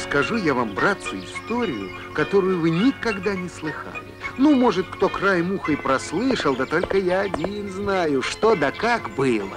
расскажу я вам, братцу, историю, которую вы никогда не слыхали. Ну, может, кто край мухой прослышал, да только я один знаю, что да как было.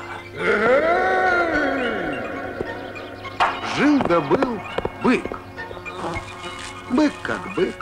Жил да был бык. Бык как бык.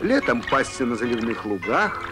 Летом пасся на заливных лугах,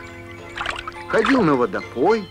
ходил на водопой,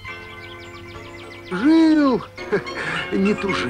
жил, не тужил.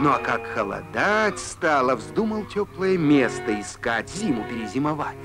Ну а как холодать стало, вздумал теплое место искать, зиму перезимовать.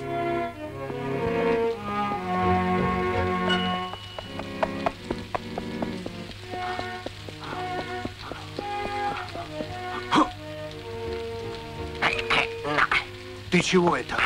Ты чего это?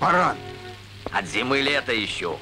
Баран. От зимы лето ищу.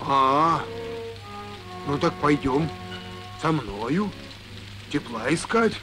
А, ну так пойдем со мною тепла искать.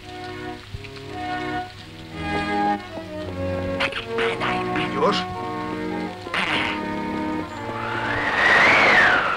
Идешь?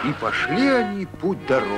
И пошли они путь дорогой.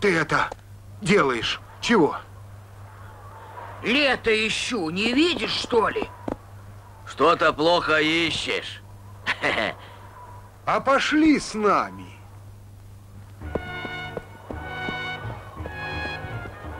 Ты это делаешь? Чего? Лето ищу, не видишь, что ли? Что-то плохо ищешь. А пошли с нами.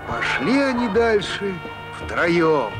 Пошли они дальше втроем.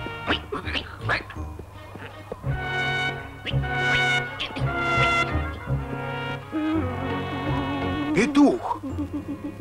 Петух.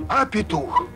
А петух?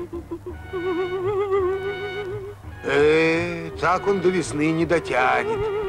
Э, так он до весны не дотянет.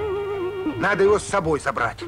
Надо его с собой забрать.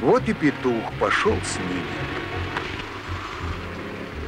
Вот и петух пошел с ними.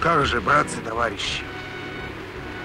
Как же, братцы-товарищи,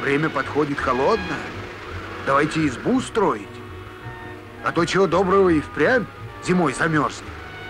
время подходит холодное. Давайте избу строить. А то чего доброго и впрямь зимой замерзнет.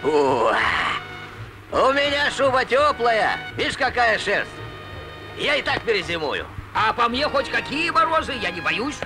О, у меня шуба теплая. Видишь, какая шерсть. Я и так перезимую. А по мне хоть какие морозы, я не боюсь.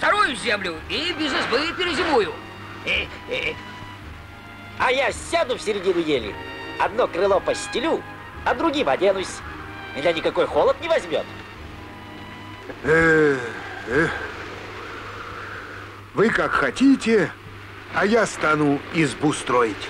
Зарою землю и без избы перезимую. Э, э, А я сяду в середину ели, одно крыло постелю, а другим оденусь. Меня никакой холод не возьмет. Эх, эх. Вы как хотите, а я стану избу строить.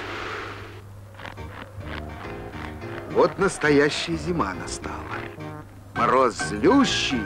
Вот настоящая зима настала. Мороз злющий.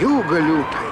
Юга лютая.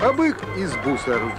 А бык избу соорудил.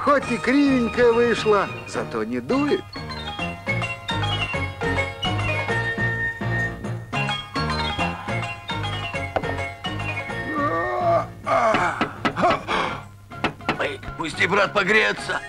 Хоть и кривенькая вышла, зато не дует. Ой, пусти, брат, погреться.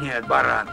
Нет, баран,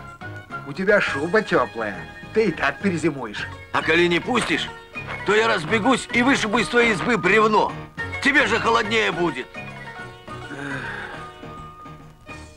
у тебя шуба теплая. Ты и так перезимуешь. А коли не пустишь, то я разбегусь и вышибу из твоей избы бревно. Тебе же холоднее будет.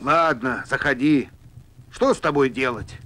Ладно, заходи. Что с тобой делать?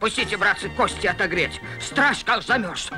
Пустите, братцы, кости отогреть. Страсть как замерз.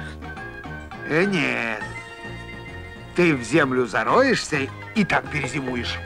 Э, нет. Ты в землю зароешься и так перезимуешь.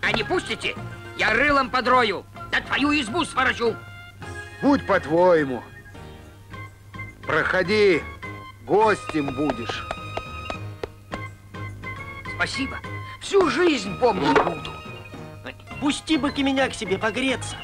А не пустите, я рылом подрою, да твою избу сворочу. Будь по-твоему. Проходи, гостем будешь. Спасибо. Всю жизнь помнить буду. Пусти быки меня к себе погреться.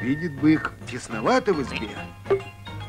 Видит бык, тесновато в избе.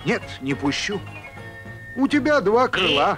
Нет, не пущу. У тебя два крыла.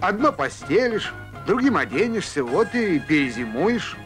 Одно постелишь, другим оденешься, вот и перезимуешь.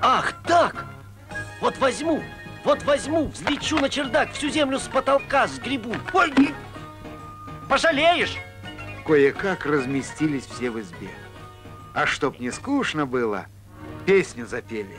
Ах, так! Вот возьму, Вот возьму, взлечу на чердак, всю землю с потолка сгребу. Ой, пожалеешь. Кое-как разместились все в избе. А чтоб не скучно было, песню запели.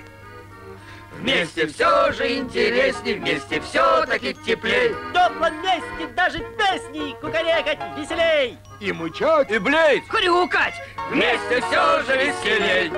Вместе все же интересней, вместе все-таки теплей. В теплом месте даже песни кукарекать веселей. И мычать, И блеет, Хрюкать! вместе все же веселей.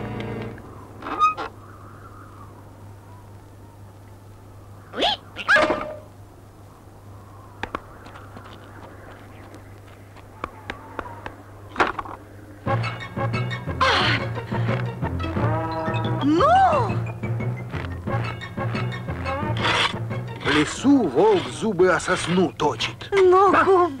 В лесу волк зубы о сосну точит. ну, кум,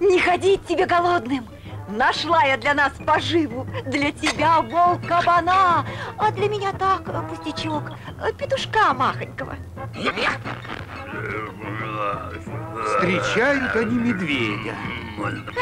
не ходить тебе голодным. Нашла я для нас поживу. Для тебя волк кабана, а для меня так, э, пустячок, э, петушка махонького. Встречают они медведя.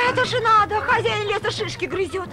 Это же надо, хозяин леса шишки грызет.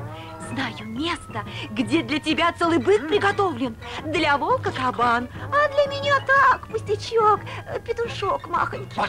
Знаю место, где для тебя целый бык приготовлен. Для волка кабан, а для меня так, пустячок, петушок махонький.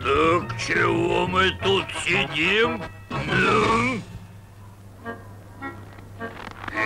Так чего мы тут сидим?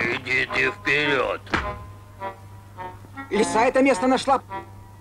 Иди ты вперед. Лиса это место нашла.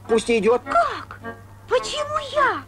Пусть и идет. Как? Почему я?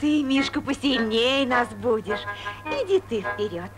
Ты, Мишка, посильней нас будешь. Иди ты вперед.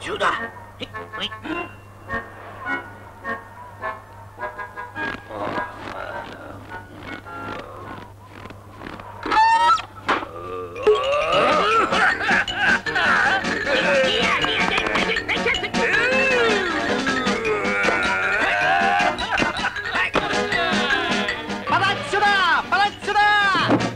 Сюда.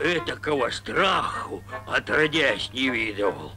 Этакого страху отродясь не видывал.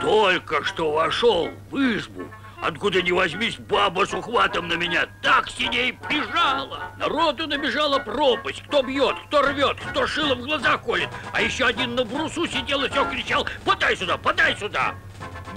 Только что вошел в избу, откуда ни возьмись баба с ухватом на меня так сидей прижала. Народу набежала пропасть, кто бьет, кто рвет, кто шилом в глаза колет. А еще один на брусу сидел и все кричал, подай сюда, подай сюда.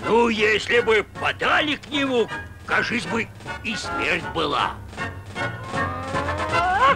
Ну, если бы подали к нему, кажись бы, и смерть была.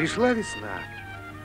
Пришла весна.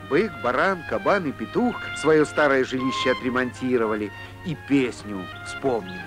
Бык, баран, кабан и петух свое старое жилище отремонтировали и песню вспомнили.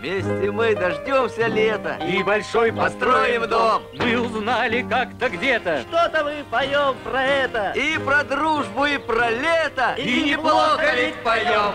Вместе мы дождемся лета. И большой Построим дом. Мы узнали как-то где-то. Что-то мы поем про это. И про дружбу, и про лето. И неплохо ведь поем.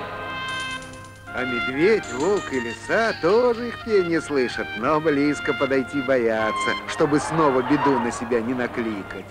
А медведь, волк и лиса тоже их пение слышат, но близко подойти боятся, чтобы снова беду на себя не накликать.